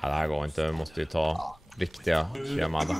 Ja, det här går inte. Vi måste ju ta riktiga Shiamada.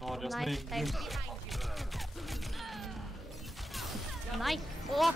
Ja. Åh!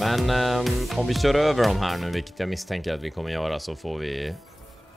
Men ehm, om vi kör över dem här nu, vilket jag misstänker att vi kommer göra, så får vi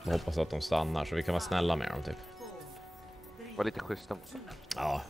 hoppas att de stannar. Så vi kan vara snälla med dem typ. Var lite schyssta mot dem. Ja.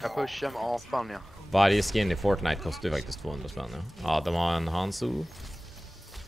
Jag pushar med apan ja. Varje skin i Fortnite kostar ju faktiskt 200 spänn. Ja, ja de har en Hansu.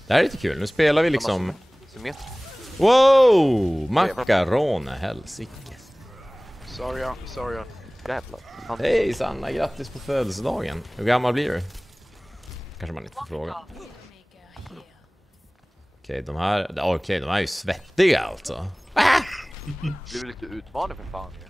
Det här är lite kul. Nu spelar vi liksom... Wow! Macarone, helsike. Sorry ja, sorry. Jävlar. Hej Sanna, grattis på födelsedagen. Hur gammal blir du? Kanske man inte får fråga. Okej, de här... Okej, de här är ju svettiga alltså. det blir lite utmaning för fan ju.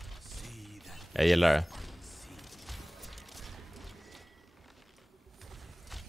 Jag gillar det.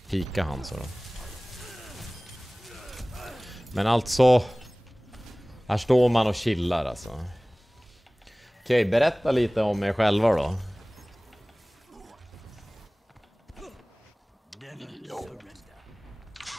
Pika han så då. Men alltså... Här står man och chillar alltså. Okej, berätta lite om er själva då.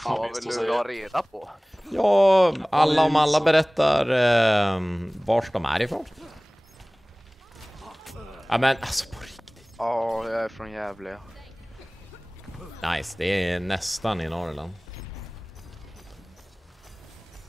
Vad vill du ha reda på? Ja, alla om alla berättar eh, vars de är ifrån. Ja men alltså på riktigt. Ja, jag är från Gävle. Nice, det är nästan i Norrland.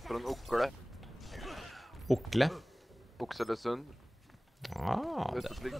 Från Ockle, Ockle. Oxelösund. Ah, det,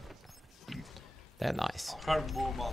det är nice. Själv bor man,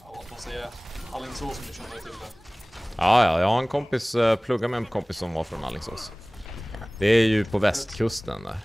vad man säger, Alingsås om ni känner till det. Ja, ja, jag har en kompis, uh, pluggar med en kompis som var från Alingsås. Det är ju på västkusten där.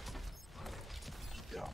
Ja.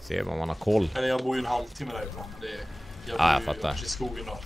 Se vad man har koll. Eller jag bor ju en halvtimme därifrån. men Det är, jag Ja, jag bor er ju fattar. i skogen då.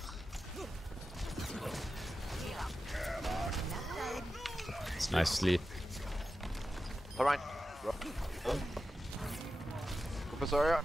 Nice sleep. Alright. Bra. Professor ja.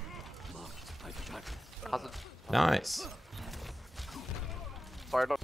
Nice. sorry då.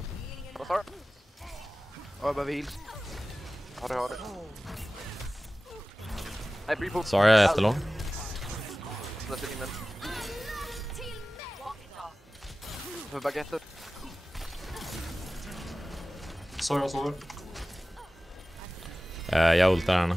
Vad sa du? Ja, jag behöver heals. Har du, har du. Nej, bry på. Sorry, jag är er jättelång. För baguetten. Sorry jag sover. Uh, jag ultar henne.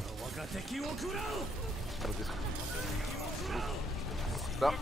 Bra.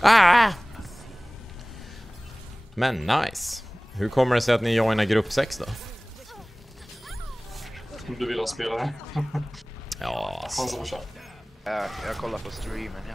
Ah! Men nice. Hur kommer det sig att ni joinar grupp 6 då? Om du vill ha spelare. Ja, Han alltså, jag kollar på streamen ja.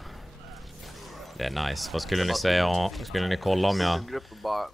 Det är nice. Vad skulle ni säga? Skulle ni kolla om jag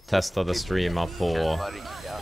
testade streama på...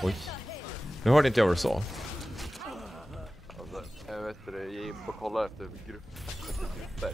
Oj. Nu hörde inte jag vad du sa. Jag vet inte, jag gick och kollade efter grupp, efter grupper.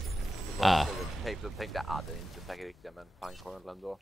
Ah. jag tänkte ah det är inte säkert riktiga men fan väl ändå.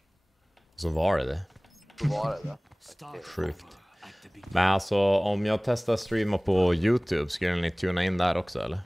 Så var det det. Så var det det. Sjukt. Men alltså om jag testar streama på Youtube, skulle ni tuna in där också eller?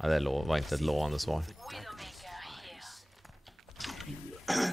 Ja, det var inte ett lovande svar.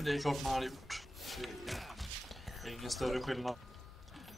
Det är klart man hade gjort. Det är ingen större skillnad.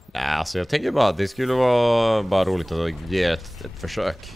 Nej, alltså jag tänker bara att det skulle vara bara roligt att ge ett, ett försök.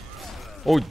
Oj!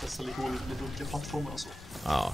Testa lite olika, plattformar och så. Ja.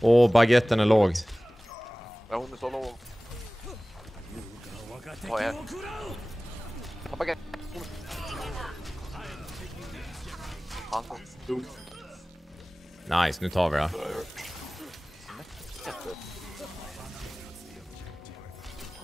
Och baguetten är låg. Ja, hon är så låg. Vad är det? Ha Han. Dog. Nice, nu tar vi det. Jag.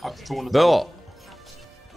Aktornet. Bra!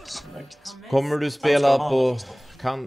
Snyggt. Kommer du spela på... Kan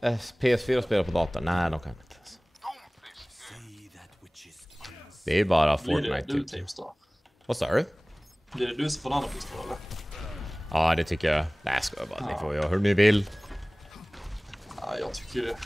eh, PS4 spela på datorn? Nej, de kan inte. Det är bara Blir det Fortnite du typ. Då? Vad sa du? Blir det du som får nanopist då eller? Ja, det tycker jag. Nej, jag skojar bara. Ni får göra hur ni vill. Ja, jag tycker det.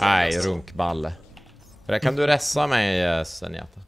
Nej, runkballe. För det kan du ressa mig, eh, Zenyatta.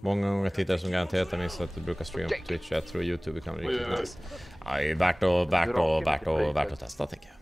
Många unga tittare som garanterat har missat att du brukar streama på Twitch. Jag tror Youtube kan bli riktigt nice. Ja, det är värt att, värt att, värt att, värt att testa, tänker jag.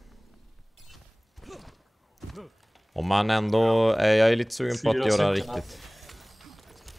Om man ändå... eh, Jag är lite sugen på att göra riktigt...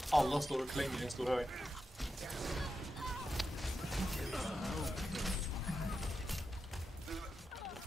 Alla står och klänger i en stor hög.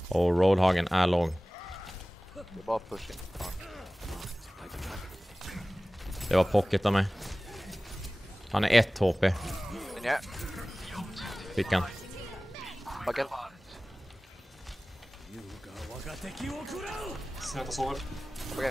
Och Roadhagen är låg. Det är bara pushing. Det var pocket av mig. Han är ett HP. Men ja, Fick han. backen. Snäta sover. Okej.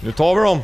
Nu tar vi dem!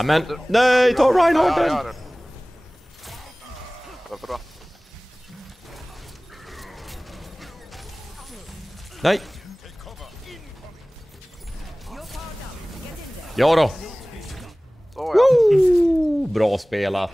Ja, men nej, ta Reinhardt! Ja. Vad bra. Nej! Ja då! Så ja. Woo! Bra spelat.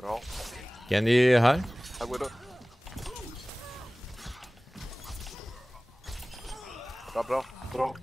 Bra. Genji är här. Här går det. Bra, bra. Bra.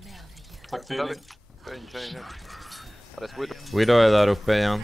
Tack är Sweden. Widow är där uppe igen.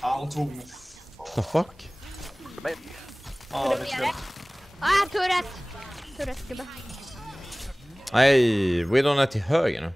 Ah, hon tog mig. The fuck? För mig. Ah, det är fel. Ah, turret! Turret, gubbe. Nej, Widow är till höger nu.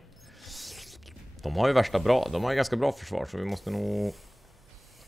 De har ju värsta bra, de har ju ganska bra försvar så vi måste nog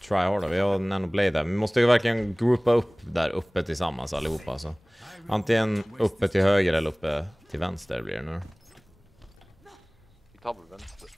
tryharda. Vi har Nanoblade där. Vi måste ju verkligen gruppa upp där uppe tillsammans allihopa alltså. Antingen uppe till höger eller uppe till vänster blir det nu. Tar vänster.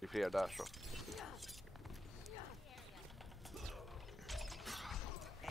Det är fler där så.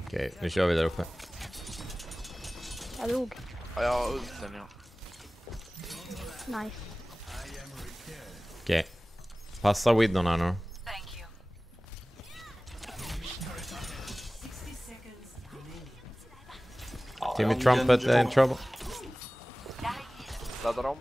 Okej, nu kör vi där uppe. Jag dog. Ja, jag har ulten ja. Nice. Okej. Passa Widow här nu. Timmy Trumpet är in trouble. Rädda dem.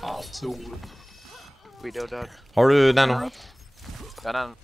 Ah, Tor. Widow död. Har du Nano? Ja, den.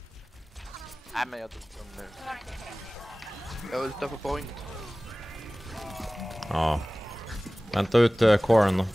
Nej men jag tog dem nu. Jag ultar på point. Ja. Vänta ut uh, coren då.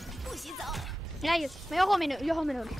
Nej. Men jag har min, jag har min ult.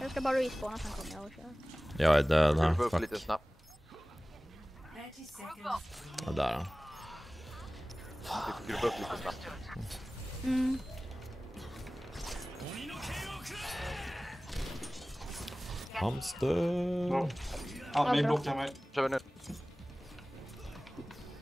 Jag ska bara respawna sen kommer jag och kör. Jag är död här. Gruppa upp lite snabbt. Ja, där då. Vi får gruppa upp lite snabbt. Mm. Hamster. Ja, bra. blockar mig. kör vi nu.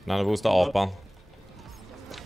Nano boosta apan.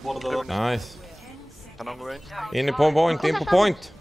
Båda döda. Nice. Kan någon gå in? In på point, in på point!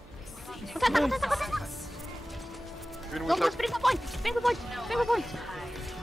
De går, spring på point! Spring på point! Spring på point!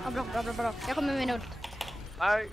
Ja, bra, bra, bra, bra. Jag kommer med min ult. Nej.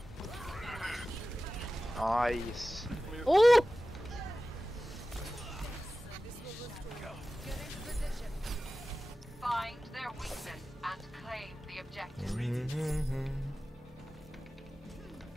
Nice. Oh!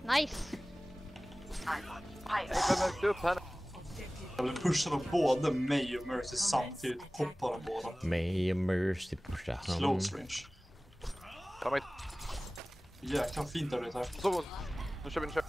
Nice! Nej, vem högt upp här? Jag blev pushad av både mig och Mercy samtidigt. Hoppar de båda. May mercy pusha him. Close range. Ta mig. Jäkla fint där det här. Så. Nu kör vi, nu kör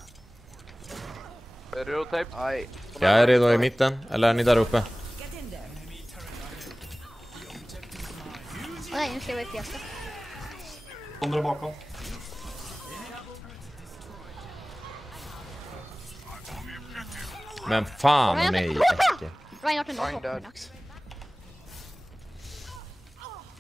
vi. Är du redo tape? Nej. Jag är redo i mitten, eller är ni där uppe? Nej, nu ska jag vara i fjästet. De där bakom. Men fan nej! Ecke. Reinhardt är Ryan nog död.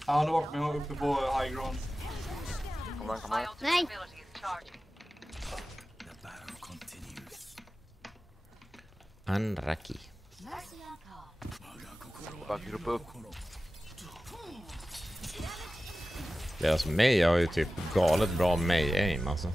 Ah, han är bakom mig uppe på high ground. Kom igen, kom igen. Nej! Anraki. Bara gruppa upp. Deras May har ju typ galet bra May-aim alltså.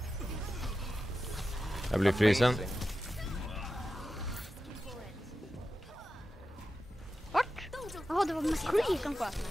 Jag blir. Amazing. Vart? Jaha, det var McCree som sköt mig.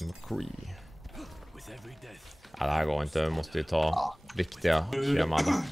McCree. Ja, det här går inte. Vi måste ju ta riktiga Yamada.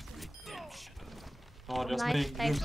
Ja, deras Nice,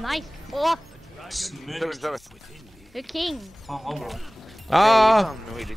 nice. Åh! Snyggt. Du är king! Ah!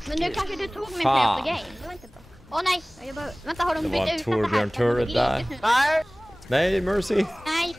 Men nu kanske du tog min Fan. play of the game. Det var inte bra. Åh nej! Jag bara, vänta, har de Det bytt var en ut detta här? Torbjörn Turret där. Nej! Nej, Mercy! Nej,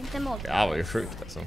inte mål. Det här var ju sjukt alltså.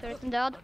Turreten död.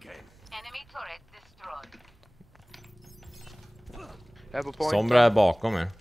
På. Sombra är bakom er.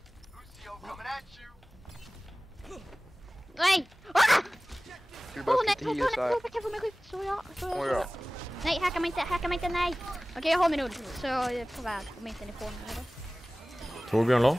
Nej! Ah! Skulle bara nej, heals nej, där. Tobbe kan få mig sjuk. Så jag, så jag, så jag. då. Nej, hacka mig inte, hacka mig inte, nej. Okej, jag har min ult, så jag är på väg. Om inte ni får mig. eller? Torbjörn low.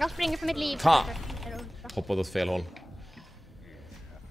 Jag springer för mitt liv. Ultar. Hoppade åt fel håll.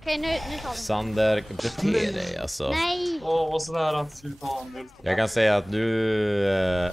Okej, nu, nu tar vi. Sander, bete dig alltså. Nej! Åh, vad sådär att skulle ta en ult. Jag kan säga att du eh,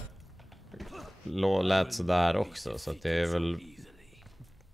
lät sådär också, så att det är väl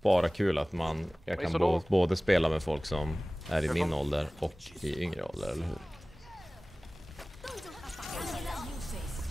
bara kul att man jag kan bo, både spela med folk som är i min ålder och i yngre ålder, eller hur?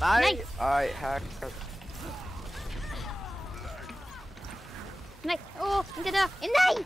Nej! Nej, hack. Nej! Åh, inte dö! Nej!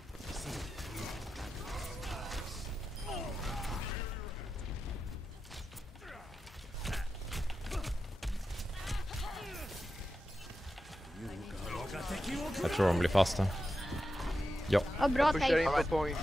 Jag tror de blir fasta. Ja, Ja, bra Jag pushar in på point.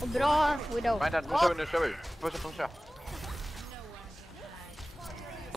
Och bra Widow. Nej, nu kör vi, nu kör vi. Pusha, pusha.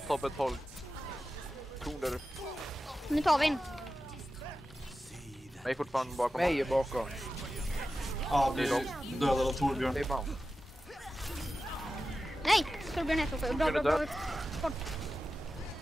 Tobbe 12. Torn där. Nu tar vi in. Mig fortfarande bakom. Mig är bakom. Ja, blir dödad av Torbjörn. Det är. Nej! Torbjörn är så. Bra, bra, bra. Bort.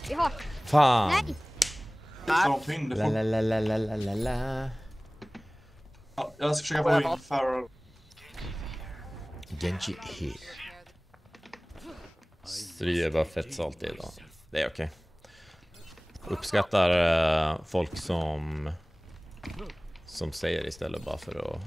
Vi har. fan! Nej! Fixar de tyngd. det La, la, la, la, la, la, la. Ja, Jag ska försöka få in Farrell. Genji here. Stry är bara fett saltig idag. Det är okej. Uppskattar eh, folk som som säger istället bara för att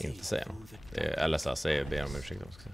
inte säga något. Det är, eller så här, säger, ber om ursäkt om ska.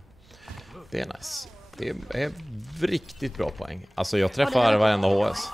Det är nice. Det är, är riktigt bra poäng. Alltså jag träffar varenda HS.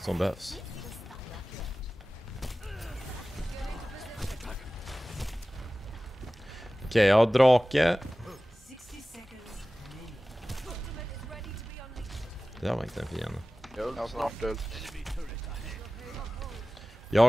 Som behövs. Okej, jag har drake. Det där var inte en fiende. Jag snart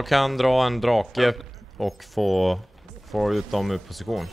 kan dra en drake och få, få ut dem ur position.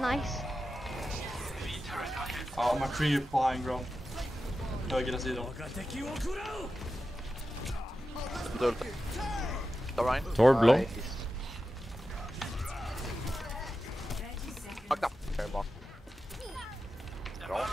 Nice. Ja, McCree är på high ground. Högra sidan. Dult. Ta Ryan. Är bak. Bra.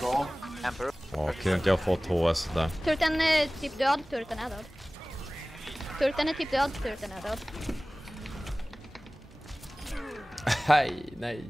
Bra. Emperor. Ja, kunde inte jag fått HS där. Turten är typ död. Turten är död. Turten är typ död. Turten är död. Hej, nej.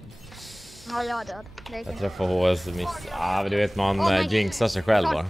Ja, jag är död. Jag träffar HS och miss. Ah, men du vet man Oh jinxar sig själv bara.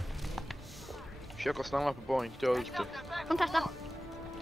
Försök att stanna på point. Jag ult. Kom testa.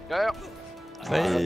Ja, ja. Nej. Nej,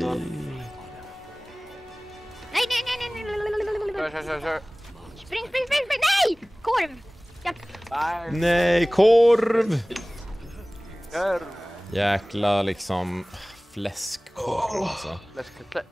nej, nej, nej, nej, Kör, nej. kör, kör, kör. Spring, spring, spring, spring. Nej! Korv! Hjälp. Nej. Nej, korv! Kör. Jäkla liksom fläskkorv alltså. Fläskkotlett.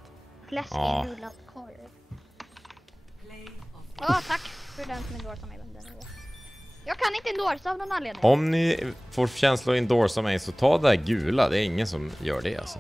Fläsk i Ja. tack för den som endorsar mig. var. Jag kan inte endorsa av någon anledning. Om ni får känsla att endorsa mig så ta det där gula, det är ingen som gör det alltså.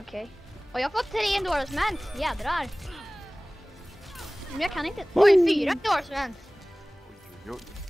Okej. Och jag har fått tre endorsements. Jädrar. Men jag kan inte... Oj, fyra endorsements.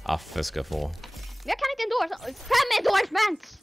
Affe ska få. Men jag kan inte endorsa. Fem endorsements!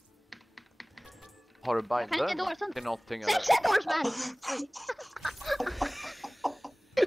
Har du kan inte binder endorsa. till någonting? Sex endorsements!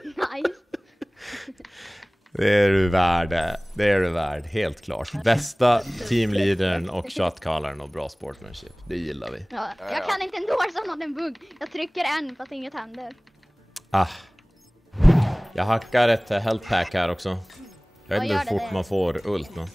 Nice. Det är du värd, det är du värd, helt klart. Bästa teamleadern och shotcallern och bra sportsmanship. Det gillar vi. Ja, jag kan inte endorsa någon en bugg. Jag trycker en fast inget händer. Ah. Jag hackar ett eh, health pack här också. Jag vet inte hur det, fort det. man får ult men.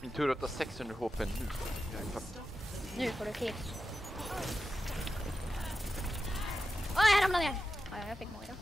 Min tur att ta 600 HP nu. Nu får du kill. Åh, jag ramlade ner. Ja, jag fick Moira.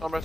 Ja, men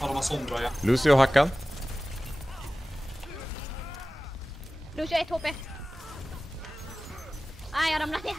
Ja, de har Sondra ja. Lucio hackad. Lucio 1 HP. Nej, jag ramlade ner.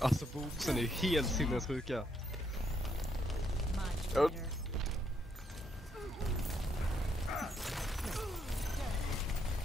Alltså boxen är helt sinnessjuka.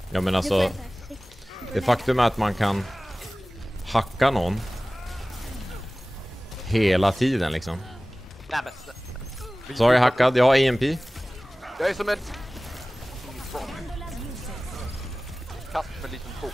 Ja men alltså, det faktum är att man kan hacka någon hela tiden liksom. Nej men. Jag hackad, jag har EMP. Jag är som en... Katt med liten tå.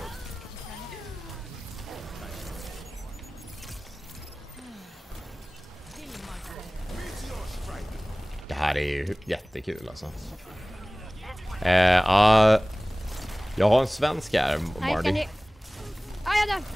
Det här är ju jättekul alltså. Eh, ja, jag har en svensk här, Marty.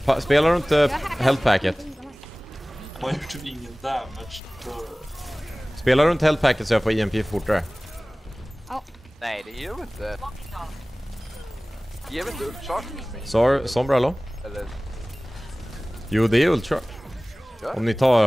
Pa- Spelar du inte Jag hackar. health packet? Man har gjort typ ingen damage. Spelar du inte health packet så jag får EMP fortare? Nej, det ger de inte. Ger vi inte ultcharge mig? Sor, Sombra hallå? Eller? Jo, det är. Gör det? Om ni tar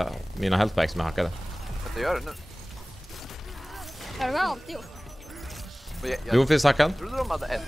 eh, mina health packs som är hackade. Vänta, gör det nu. Det har de alltid gjort. Jag, jag Du finns hackad? trodde de hade en.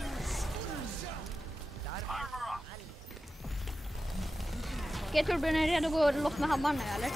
Okej Torbjörn, är redo att gå loss med hammaren nu eller?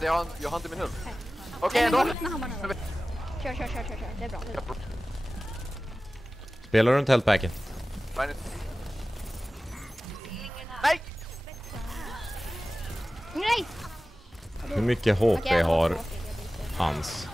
Jag har, jag har inte min hund. Okej, hammaren nu. Kör, kör, kör, kör, kör. Det är bra. Det är bra. Spelar du inte health packet? Nej! Nej! Hur mycket HP jag har hans?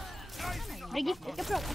Brigitte ska prata.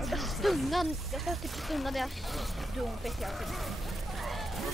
Jag ska stunna, jag ska typ stunna deras Doomfist jag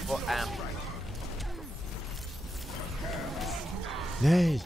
På am. Nej!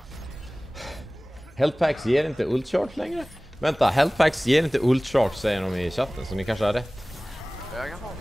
Health packs ger inte ult charge längre? Vänta, health packs ger inte ult charge säger de i chatten, så ni kanske har rätt. Jag kan ha.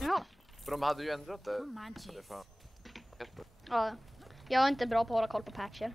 Ja. För de hade ju ändrat det. det. Jätte. ja. Jag är inte bra på att hålla koll på patcher.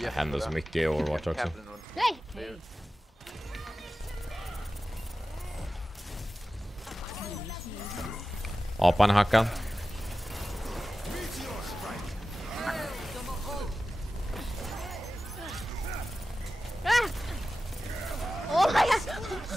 Det händer så mycket i Overwatch också. Nej! det Apan är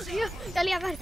jag, jag, jag lever!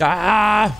Ja!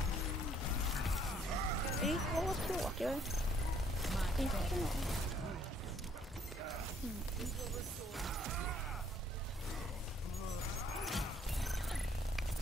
Det är så tråkigt. Inte någon.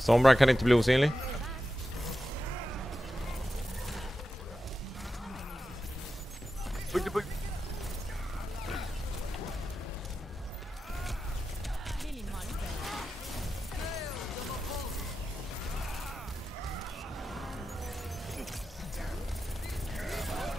Sombra kan inte bli osynlig.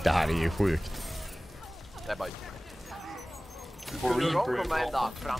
Det här är ju sjukt. Det är bara...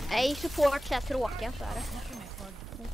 Nej, support är tråkiga så är det.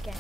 Okej.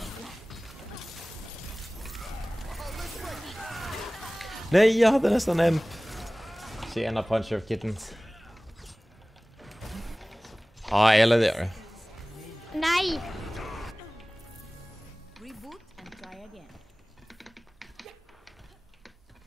Nej, jag hade nästan en. Tjena Punch of Kittens. Ja, eller det gör det. Nej!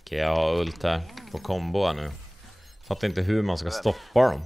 Okej, jag har ult här på kombo här nu. Fattar inte hur man ska stoppa dem.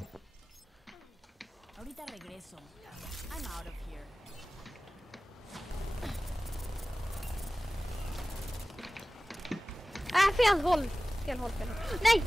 Äh, fel håll! Fel håll, fel håll. Nej!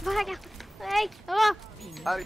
Väga! Nej! Åh! Här.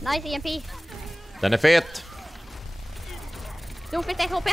Nice EMP! Den är fet! Doomfist 1 HP!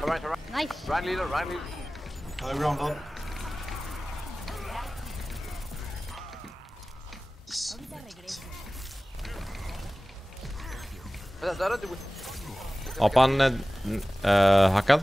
Alright, alright. Nice! Ryan leader, Ryan leader. Jag är groundad. Vänta, Apan äh, hackad.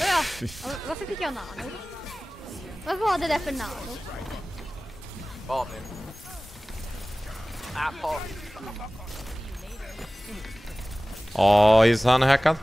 Ja, varför fick jag nano? Vad var det där för nano? Varning. Ah. Ja, is han hackad.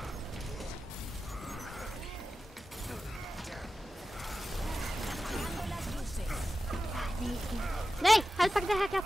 Nej! Halvpacket är hackat!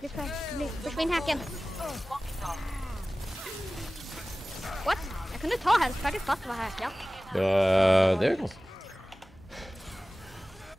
Lyft här. Lyft. Försvinn hacken! What? Jag kunde det var hackat. Ja, det är konstigt.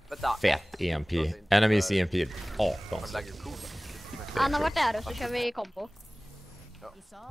Vänta. Fett EMP. Enemies EMP 18. Man lägger cool. Anna, vart är du? Så kör vi kombo.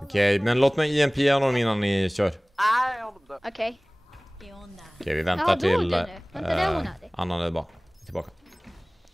Okej, men låt mig EMP honom innan ni kör. Nej, jag håller på att dö. Okej. ¿Qué onda? Okej, vi väntar Jaha, till... inte det eh? Annan är bak. Tillbaka.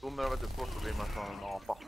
Har varit en apa.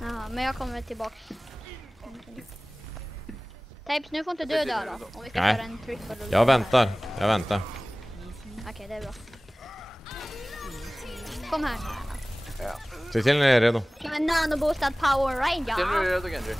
Ja, men jag kommer tillbaks. Tapes, nu får inte du dö då. Om vi ska Nej. köra en triple. Jag väntar, jag väntar. Okej, det är bra. Kom här. Se till när ni är redo. Som en nanoboostad power Ser du ranger. redo Genji?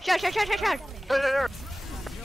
Kör, kör, kör, kör, kör! Kör, kör, kör!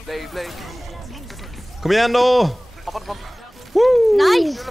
Blade, blade! Kom igen då! Hoppa, hoppa! Nice!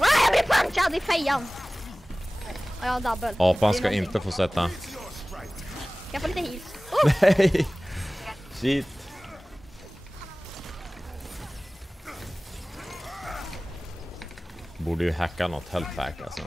Ah, jag blir punchad i fejan! Och jag har double. Apan är ska inte få sätta. Kan jag få lite heals? Oh, Nej! Shit. Borde ju hacka något health pack alltså.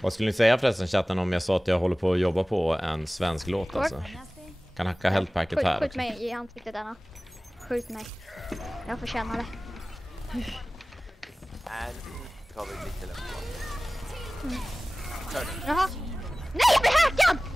Vad skulle ni säga förresten chatten om jag sa att jag håller på att jobba på en svensk låt alltså? Kan hacka health packet skjut, här skjut också. mig i ansiktet Anna. Skjut mig. Jag förtjänar det. Lätt. Jaha. Nej, jag blir hackad!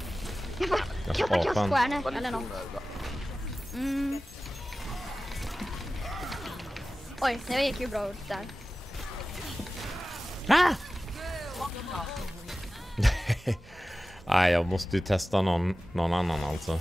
Jag apan. kaststjärnor eller något. onödigt. Mm. Oj, det gick ju bra ut där. Ah! Nej, jag måste ju testa någon, någon annan alltså.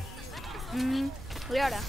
Mm, då gör det.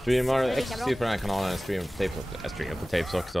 Streamar exklusivt på den här kanalen, streamar på tapes, jag streamar på tapes också.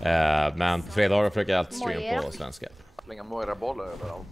Eh, men på fredagar försöker jag alltid streama på svenska. Slänga Moira-bollar överallt.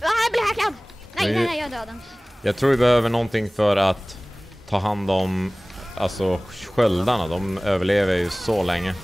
Jag blir hackad! Nej, nej, nej, jag är döden. Jag tror vi behöver någonting för att ta hand om alltså sköldarna. De överlever ju så länge.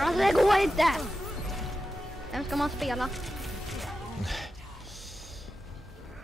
Ja, det går inte! Vem ska man spela?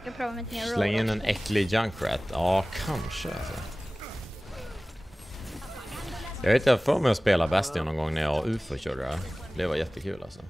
Jag prövar med ett mer Släng in en äcklig Junkrat. Ja, kanske alltså. Jag vet jag för mig att spela Bastion någon gång när jag och UFO körde det. Det var jättekul alltså.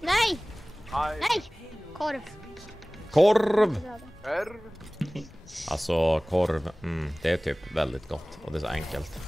Nej! Nej! Korv. Korv! R. Alltså korv, mm, det är typ väldigt gott och det är så enkelt.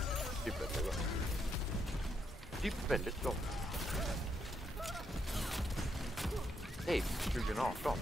Typ väldigt gott. Hej, 2018.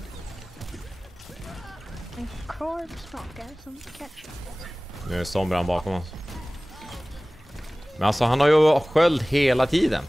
En korv smakar som ketchup. Nu är Sombran bakom oss. Men alltså han har ju sköld hela tiden.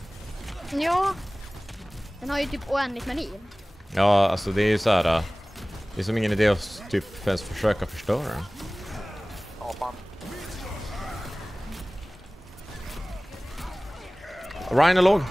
Ja. Den har ju typ oändligt med liv. Ja, alltså det är ju så här. äh, Det är som ingen idé att typ ens försöka förstöra den. Apan. Ryan är låg.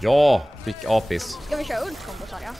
Ja, fick apis. Ska vi köra ultkombo sa jag?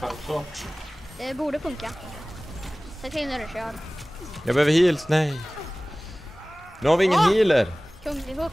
Självklart. Det borde funka. Säg till när du kör. Jag behöver heals, nej. Nu har vi ingen Ah! healer. Kunglig hook.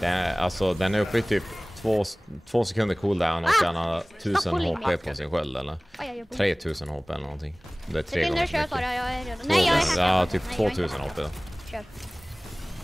Den, är- alltså den är uppe i typ två, två sekunder cooldown och Ah! han har 1000 Stop pulling me. HP på sin sköld eller Oj, jag gör bort. 3000 HP eller någonting. Det är tre gånger så mycket. sa jag. Jag är redo. Nej, jag är hackad. Ja, typ Nej, jag är inte 2000 hackad. HP. Kör.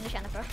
Du känner först.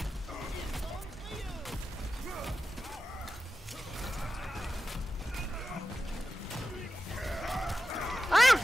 Ah!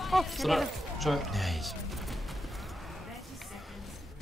Åh, jag Sådär. Kör. Nej.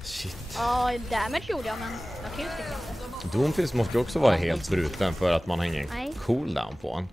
Shit. Ja, damage gjorde jag men jag kills fick jag inte. Doomfist måste ju också vara helt bruten för att man har ingen cooldown på honom.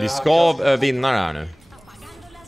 Vi ska äh, vinna det här nu.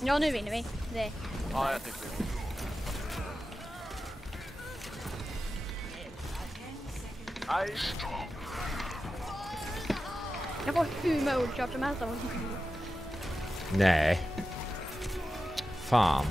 Ja, nu vinner vi. Det. Ja, jag det. Aj! Jag får hur många oldshot som helst av honom. Nej. Fan.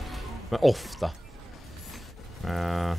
Men ofta. Eh,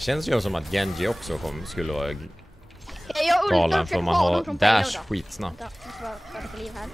det känns ju som att Genji också kom, skulle vara Jag galen för man har dash skitsnabbt. Jag.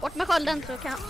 Bort med skölden så kan jag...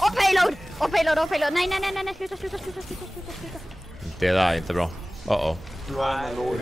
Åh payload! Åh payload, åh payload! Nej, nej, nej, nej, sluta, sluta, sluta, sluta, sluta, sluta. Det där är inte bra. Uh-oh. Du har en låg.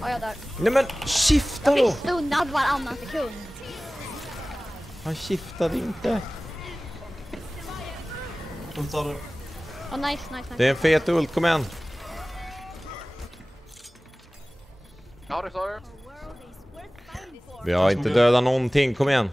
Ja, jag dör. Nej men skifta Blir då! stunnad varannan sekund. Han skiftade inte. Ultar du? Åh, nice, nice, nice. Det är en fet ult, kom igen. Ja, det sa du. Vi har inte dödat någonting, kom igen.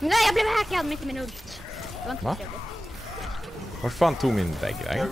Nej, jag blev hackad mitt i min ult. Det var inte Va? Vart fan tog min vägg Jag vägen?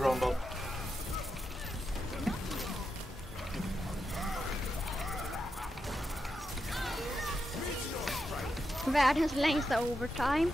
Världens längsta overtime.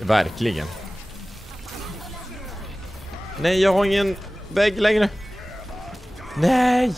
Verkligen. Nej, jag har ingen vägg längre. Nej!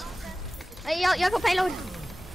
Nej, jag, jag är på payload.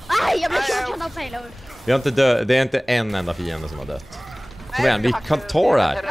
Aj, jag blev shortad av payload. Vi har inte dö det är inte en enda fiende som har dött. Kom igen, vi kan ta det här.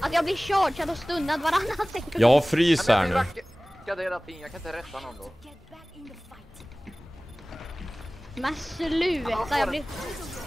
Att jag blir chargad och stunnad varannan sekund. Jag har frys här nu. Jag kan inte rätta någon då. Men sluta, jag blir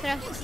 trött.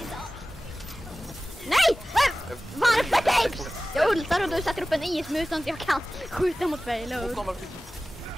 Nej! Va- Varför tapes? Jag ultar och du sätter upp en ismus så att jag kan skjuta mot payload. Kommer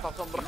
fan som bra.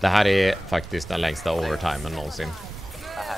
Det här är faktiskt den längsta overtimen någonsin.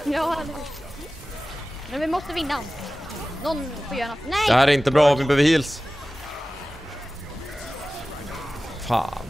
Ja, eller hur? Men vi måste vinna. Någon får göra något. Nej! Det här är inte bra, vi behöver heals. Fan.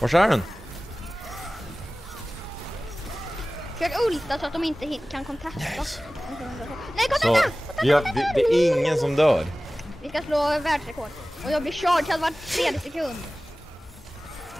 Vars är den? Försök ulta så att de inte kan kontakta. Nej, Så, kontakta! ja, det, det är ingen som dör. Vi ska slå världsrekord. Och jag blir chargad var tredje sekund.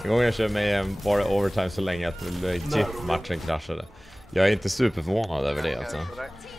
En gång jag körde med bara overtime så länge att legit matchen kraschade. Jag är inte superförvånad över det alltså.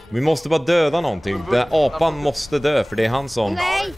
Vi måste bara döda någonting. Den apan måste dö för det är han som... Nej!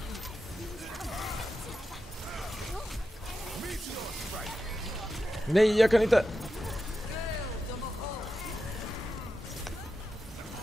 Nej, jag kan inte...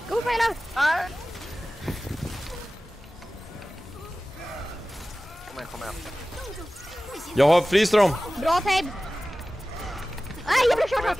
Go payload! Kom igen, kom igen. Jag har fryst dem! Bra tape! Nej, jag blev chargad!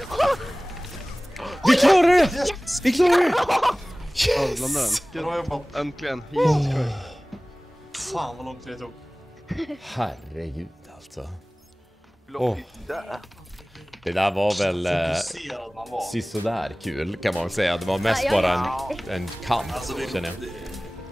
Vi klarar det! Vi klarar det! Ja, den. Bra jobbat. Äntligen. Jesus Christ. Fan vad långt det tog. Herregud alltså. Hur långt Åh. oh. där? Det där var väl eh, sisådär kul kan man väl säga. Det var mest Ja, bara en, en kamp Alltså det, känner jag. det,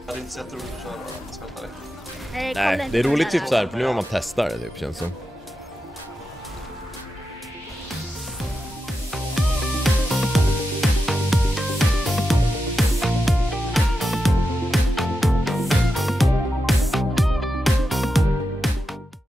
jag hade inte sett roligt att köra. Nej, det är roligt typ såhär här. för nu har man testar det typ känns som.